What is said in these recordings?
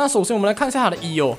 那首先我们来看一下它的一哦，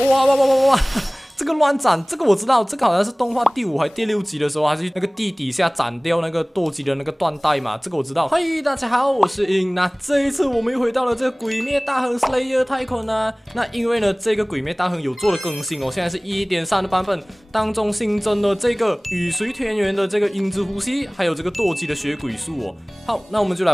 哇哇哇哇哇！这个乱斩，这个我知道，这个好像是动画第五还第六集的时候，还是那个地底下斩掉那个舵机的那个缎带嘛，这个我知道。嘿，大家好，我是英。那这一次我们又回到了这个鬼灭大亨 Slayer 太空呢。那因为呢，这个鬼灭大亨有做了更新哦，现在是一点三的版本当中新增了这个雨水田园的这个音之呼吸，还有这个舵机的血鬼术哦。好，那我们就来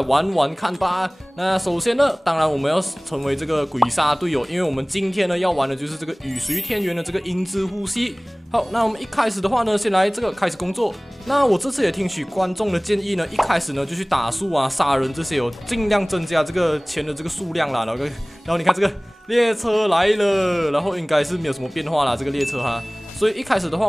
玩玩看吧。那首先呢，当然我们要成为这个鬼杀队友，因为我们今天呢要玩的就是这个雨随天元的这个音之。呼吸好，那我们一开始的话呢，先来这个开始工作。那我这次也听取观众的建议呢，一开始呢就去打树啊、杀人这些哦，尽量增加这个钱的这个数量啦。然后，然后你看这个列车来了，然后应该是没有什么变化啦，这个列车哈。所以一开始的话，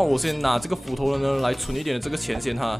我先拿这个斧头呢来存一点这个钱先哈。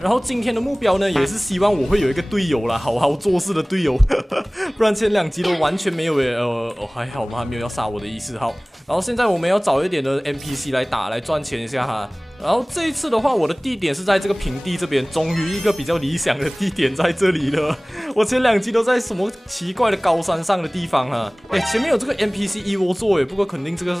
然后今天的目标呢，也是希望我会有一个队友啦，好好做事的队友，不然前两集都完全没有诶，呃，哦还好吗？没有要杀我的意思，好。然后现在我们要找一点的 NPC 来打，来赚钱一下哈。然后这一次的话，我的地点是在这个平地这边，终于一个比较理想的地点在这里了。我前两集都在什么奇怪的高山上的地方啊？哎，前面有这个 NPC 一窝座哎，不过肯定这个是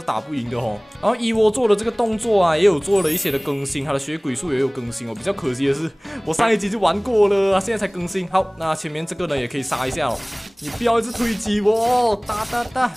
打不赢的哦。然后一窝座的这个动作啊，也有做了一些的更新，它的血鬼术也有更新哦。比较可惜的是，我上一集就玩过了，现在才更新。好，那前面这个呢也可以杀一下哦。你不要一直推击我，哒哒哒。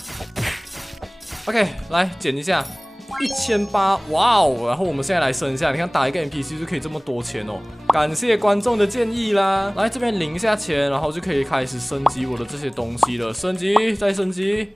OK，来捡一下，一千八，哇哦！然后我们现在来升一下，你看打一个 NPC 就可以这么多钱哦。感谢观众的建议啦，来这边领一下钱，然后就可以开始升级我的这些东西了。升级，再升级，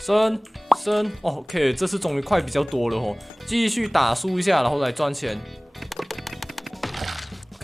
升升，OK，这次终于快比较多了哦。继续打输一下，然后来赚钱。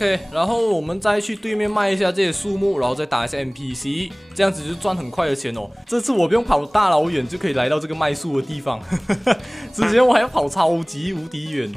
OK，然后我们再去对面卖一下这些树木，然后再打一下 NPC，这样子就赚很快的钱哦。这次我不用跑大老远就可以来到这个卖树的地方，之前我还要跑超级无敌远。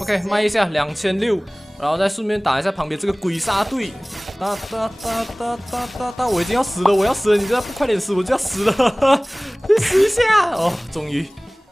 OK，卖一下两千六，然后再顺便打一下旁边这个鬼杀队。哒哒哒哒哒哒哒，我已经要死了，我要死了！你再不快点死，我就要死了。你死一下哦，终于。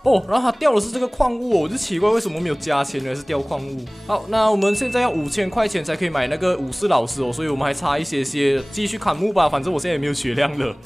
哦，然后他掉的是这个矿物哦，我就奇怪为什么没有加钱，原来是掉矿物。好，那我们现在要五千块钱才可以买那个武士老师哦，所以我们还差一些些，继续砍木吧，反正我现在也没有血量了。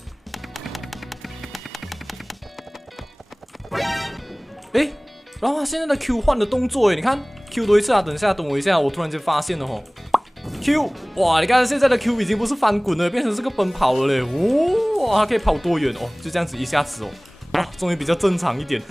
哎，然后他现在的 Q 换的动作，哎，你看 Q 多一次啊，等一下，等我一下，我突然间发现了哦 Q，哇，你看现在的 Q 已经不是翻滚了，变成这个奔跑了嘞，哇，它可以跑多远哦？就这样子一下子哦。啊，终于比较正常一点。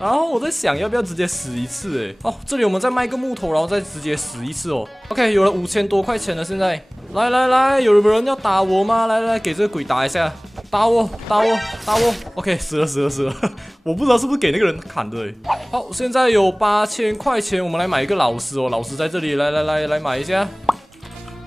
然后我在想，要不要直接死一次？哎，哦，这里我们再卖个木头，然后再直接死一次哦。OK，有了五千多块钱了。现在，来来来，有人要打我吗？来来来，给这个鬼打一下，打我，打我，打我。OK，死了死了死了。我不知道是不是给那个人砍的。好，现在有八千块钱，我们来买一个老师哦。老师在这里，来来来来买一下。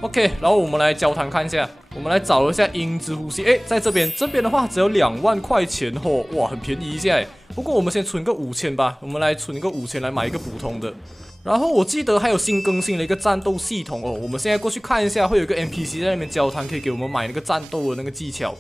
OK，然后我们来交谈看一下。我们来找一下音之呼吸，哎，在这边，这边的话只有两万块钱哦，哇，很便宜一下哎。不过我们先存个五千吧，我们来存个五千来买一个普通的。然后我记得还有新更新了一个战斗系统哦，我们现在过去看一下，会有一个 NPC 在那边交谈，可以给我们买那个战斗的那个技巧。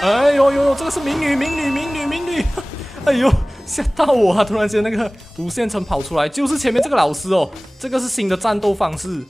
哎呦呦，这个是民女，民女，民女，民女，哎呦，吓到我啊！突然间那个无限城跑出来，就是前面这个老师哦，这个是新的战斗方式。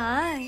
嗨，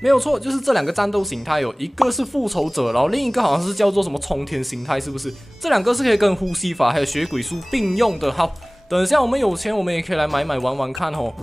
没有错，就是这两个战斗形态哦，一个是复仇者，然后另一个好像是叫做什么冲天形态，是不是？这两个是可以跟呼吸法还有血鬼术并用的。好，等一下我们有钱，我们也可以来买买玩玩看哦。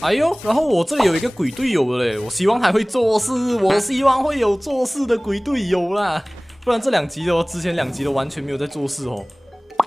哎呦，然后我这里有一个鬼队友嘞，我希望还会做事，我希望会有做事的鬼队友啦，不然这两集哦，之前两集都完全没有在做事哦。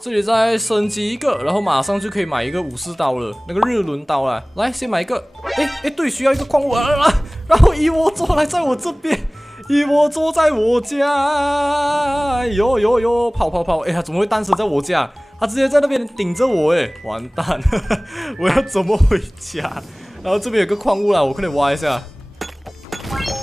这里再升级一个，然后马上就可以买一个武士刀了，那个日轮刀啊！来，先买一个。哎哎，对，需要一个矿物啊！然后一窝坐来在我这边，一窝坐在我家。哟哟哟，跑跑跑！哎呀，怎么会诞生在我家？他直接在那边顶着我，哎，完蛋！我要怎么回家？然后这边有个矿物啦，我快点挖一下。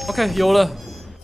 OK，有了。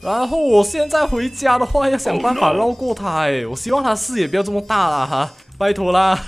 然后我现在回家的话，要想办法绕过他哎！我希望他视野不要这么大啦哈，拜托啦！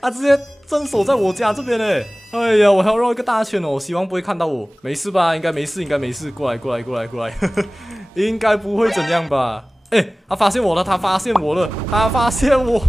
他直接镇守在我家这边哎！哎呀，我还要绕一个大圈哦，我希望不会看到我，没事吧？应该没事，应该没事。过来，过来，过来，过来，应该不会怎样吧？哎，他发现我了，他发现我了，他发现我！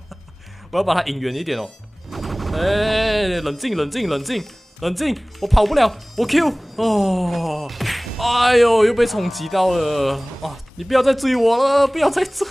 我要把他引远一点哦。哎，冷静，冷静，冷静，冷静！我跑不了，我 Q 哦。哎呦，又被冲击到了！哇，你不要再追我了，不要再追，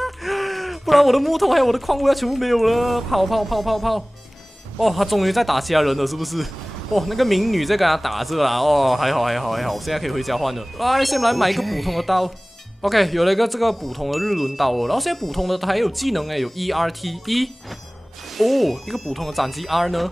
不然我的木头还有我的矿物要全部没有了！跑跑跑跑跑！哦，他终于在打其他人了，是不是？哦，那个民女在跟他打着啊！哦，还好还好还好，我现在可以回家换了。来，先来买一个普通的刀。OK，有了一个这个普通的日轮刀哦。然后现在普通的它还有技能哎，有 ERT 一。哦，一个普通的斩击 R 呢？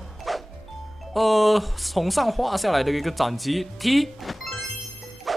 呃，从上画下来的一个斩击 T。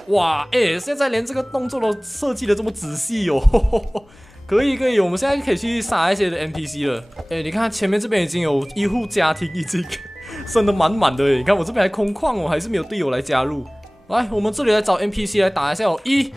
哇，哎，现在连这个动作都设计的这么仔细哦。可以可以，我们现在可以去杀一些的 NPC 了。哎，你看前面这边已经有一户家庭已经 升的满满的哎，你看我这边还空旷哦，还是没有队友来加入。来，我们这里来找 NPC 来打一下哦。一，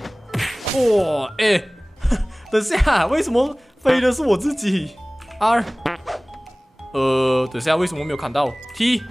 哇，哎，等下，为什么飞的是我自己？二，呃，等下为什么没有砍到？T，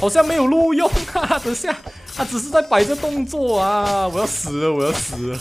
好像没有录用啊。等下，他只是在摆着动作啊。我要死了，我要死了。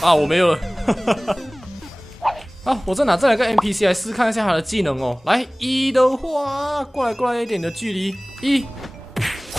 啊，我没有了。啊，我再拿这两个 NPC 来试看一下他的技能哦。来，一的话，过来过来一点的距离，一，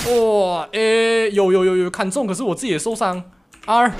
哇，诶，有有有有砍中，可是我自己也受伤。二，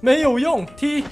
没有用。T，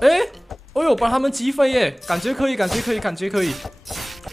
哎，哦呦，把他们击飞耶，感觉可以，感觉可以，感觉可以。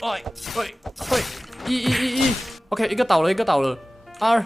哎，会会，一一一一，OK，一个倒了，一个倒了。二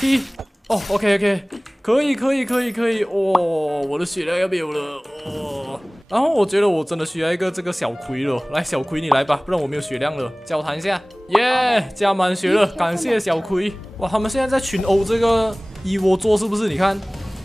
，T，哦，OK OK。可以可以可以可以哦，我的血量要没有了哦。然后我觉得我真的需要一个这个小葵了，来小葵你来吧，不然我没有血量了。交谈一下，耶，加满血了，感谢小葵。哇，他们现在在群殴这个一窝座是不是？你看，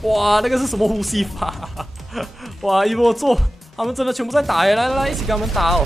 哇，那个是什么呼吸法？哇，一窝座，他们真的全部在打耶！来来来，一起跟他们打哦。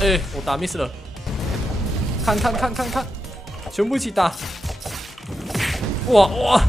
哎，我打 miss 了，看看看看看，全部一起打。哇哇！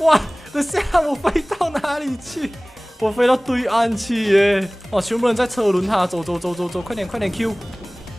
哇！等下我飞到哪里去？我飞到对岸去耶！哇！全部人在车轮他，走走走走走，快点快点 Q！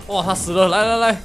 哇！他死了！来来来，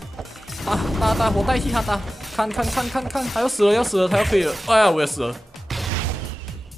打打打！我代替他打！看看看看看，他要死了要死了，他要飞了！哎呀，我要死了！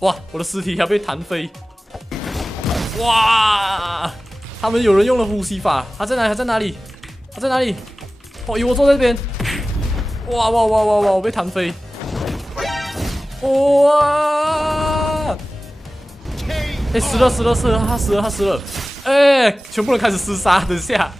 哇！我的尸体要被弹飞！哇！他们有人用了呼吸法，他在哪？他在哪里？他在哪里？哦，有我坐在这边！哇哇哇哇哇！我被弹飞！哇！哎，死了死了死了，他死了他死了！哎，全部人开始厮杀，等下！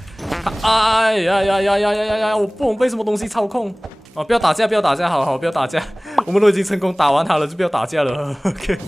哎呀呀呀呀呀呀呀！我不懂被什么东西操控啊！不要打架，不要打架，好好不要打架！我们都已经成功打完他了，就不要打架了。OK，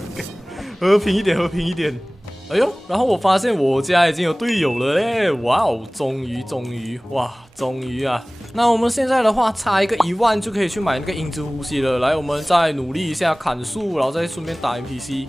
和平一点，和平一点。哎呦，然后我发现我家已经有队友了嘞！哇哦，终于终于哇，终于啊！那我们现在的话，差一个一万就可以去买那个音之呼吸了。来，我们再努力一下砍树，然后再顺便打 NPC。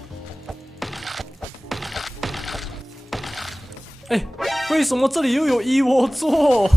哎，为什么这里又有一窝座？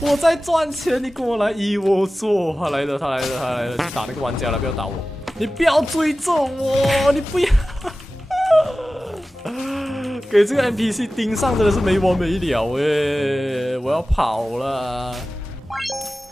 我在赚钱，你跟我来一窝座！他来了，他来了，他来了！去打那个玩家了，不要打我！你不要追着我！你不要！给这个 NPC 盯上真的是没完没了哎！我要跑了。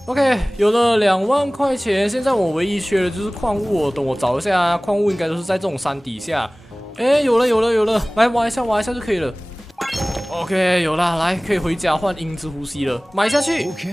OK，有了两万块钱，现在我唯一缺的就是矿物。等我找一下，矿物应该都是在这种山底下。哎，有了有了有了，来挖一下挖一下就可以了。OK，有了，来可以回家换音之呼吸了，买下去。OK，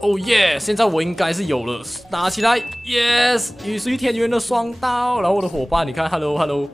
哦耶，现在我应该是有了，拿起来，Yes，雨水天元的双刀。然后我的伙伴，你看，Hello Hello，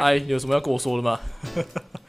哎，有什么要跟我说的吗？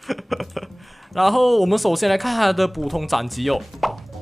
然后我们首先来看他的普通斩击哦，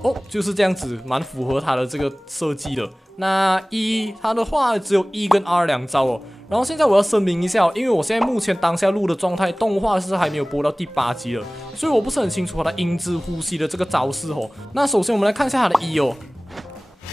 哦，就是这样子，蛮符合他的这个设计的。那一，他的话只有一跟二两招哦。然后现在我要声明一下，因为我现在目前当下录的状态，动画是还没有播到第八集了，所以我不是很清楚他的音之呼吸的这个招式哦。那首先我们来看一下他的一哦，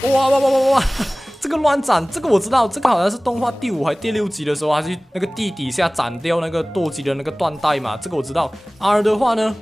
哇哇哇哇哇！这个乱斩，这个我知道，这个好像是动画第五还第六集的时候，他去那个地底下斩掉那个舵机的那个断带嘛，这个我知道。R 的话呢，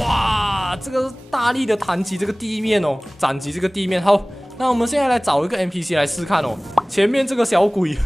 哇，这个大力的弹击这个地面哦，斩击这个地面。好，那我们现在来找一个 NPC 来试看哦。前面这个小鬼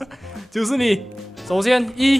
就是你。首先一，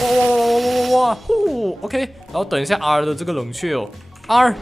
哇哇哇哇哇哇，呼，OK，然后等一下 R 的这个冷却哦，R，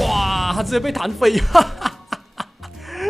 哇，他直接被弹飞，哈哈。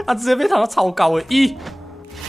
他直接被弹到超高诶！一，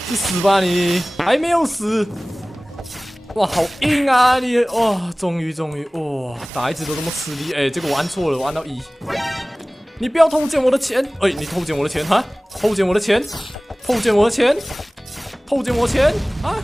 去死吧你！还没有死！哇，好硬啊你！哇，终于终于哇，打一直都这么吃力哎！这个我按错了，我按到一。你不要偷捡我的钱！哎，你偷捡我的钱哈？偷捡我的钱？偷捡我的钱？偷捡我钱啊！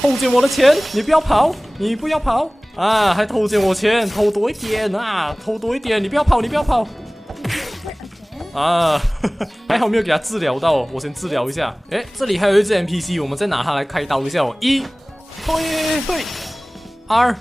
偷捡我的钱！你不要跑！你不要跑啊！还偷捡我钱，偷多一点啊！偷多一点！你不要跑！你不要跑！啊，还好没有给他治疗到，我先治疗一下。哎，这里还有一只 NPC，我们再拿它来开刀一下哦。一，嘿嘿，二，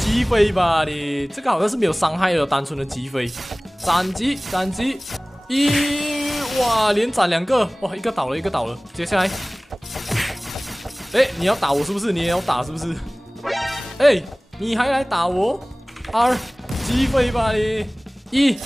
击飞吧你！这个好像是没有伤害的，单纯的击飞。斩击，斩击，一，哇，连斩两个，哇，一个倒了，一个倒了。接下来。哎，你要打我是不是？你也要打是不是？哎，你还来打我？二，击飞吧你！一，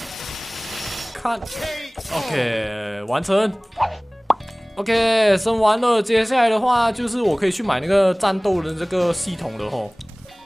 看，OK，完成。OK，升完了。接下来的话就是我可以去买那个战斗的这个系统了吼。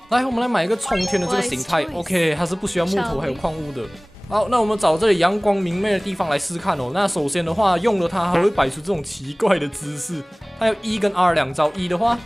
来，我们来买一个冲天的这个形态。OK，它是不需要木头还有矿物的。好，那我们找这里阳光明媚的地方来试看哦。那首先的话，用了它还会摆出这种奇怪的姿势。它有一跟 R 两招，一的话，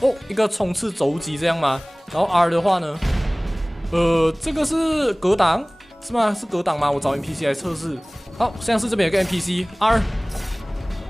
哦，一个冲刺肘击这样吗？然后 R 的话呢，呃，这个是格挡是吗？是格挡吗？我找 NPC 来测试。好，像是这边有个 NPC，R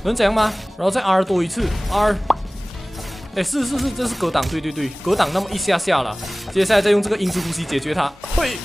能怎样吗？然后再 R 多一次，R，哎，是是是，这是格挡，对对对，格挡那么一下下了。接下来再用这个音之呼吸解决它，嘿。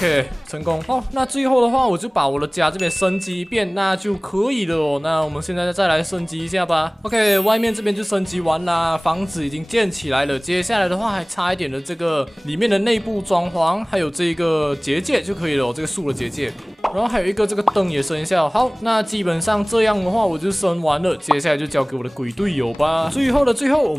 OK，成功。好，那最后的话，我就把我的家这边升级一遍，那就可以了哦。那我们现在再来升级一下吧。OK，外面这边就升级完啦，房子已经建起来了。接下来的话，还差一点的这个里面的内部装潢，还有这个结界就可以了。这个树的结界，然后还有一个这个灯也升一下。好，那基本上这样的话，我就升完了。接下来就交给我的鬼队友吧。最后的最后，我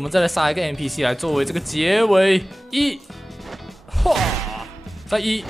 们再来杀一个 NPC 来作为这个结尾。一，嚯，再一。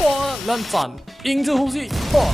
哇！乱斩，音之呼吸，哇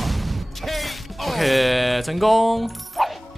！OK，成功。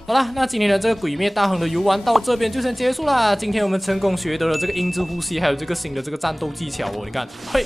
好了，那今天的这个鬼灭大亨的游玩到这边就先结束啦。今天我们成功学得了这个音之呼吸，还有这个新的这个战斗技巧哦。你看，嘿，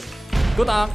给我打。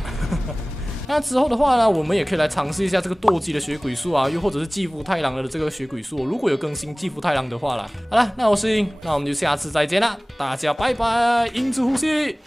那之后的话呢，我们也可以来尝试一下这个堕姬的血鬼术啊，又或者是继父太郎的这个血鬼术。如果有更新继父太郎的话啦。好了，那我是音，那我们就下次再见啦，大家拜拜，音之呼吸。